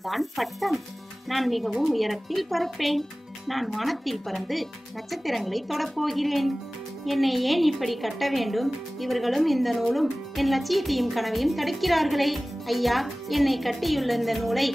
தான் பட்டம். நான் மிகவும் உயரத்தில் பறப்பேன். நான் வானத்தில் பறந்து நட்சத்திரங்களை தொடப்போகிறேன். என்னை ஏன் இப்படி கட்ட வேண்டும்? இவர்களும் இந்த நூலும் என் லட்சியத்தையும் கனவையும் தடுக்கிறார்களே. ஐயா என்னை கட்டியுள்ள இந்த நூலை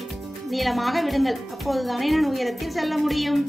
நீளமாக விடுங்கள். அப்போதுதானே நான் உயரத்தில் செல்ல முடியும்.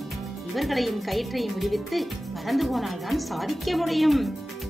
இவர்களையும் கயிற்றையும் விடுவித்து பறந்து போனால்தான் சாதிக்க முடியும்.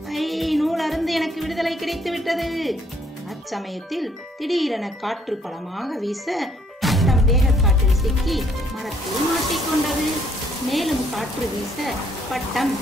ஐ நூல் அருந்து எனக்கு விடுதலை கிடைத்து விட்டது அச்சமயத்தில் திடீரென காற்று பலமாக வீச வேகக்காட்டில் சிக்கி மரத்தில் மாட்டிக்கொண்டது. மேலும் காற்று வீச பட்டம்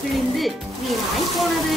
கிழிந்து வீணாய் போனது.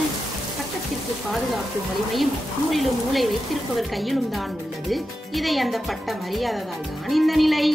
பட்டத்திற்கு பாதுகாப்பு வலிமையும் நூலிலும் நூலை வைத்திருப்பவர் கையிலும் தான் உள்ளது. இதை அந்த பட்டம் அறியாததால் தான் இந்த நிலை.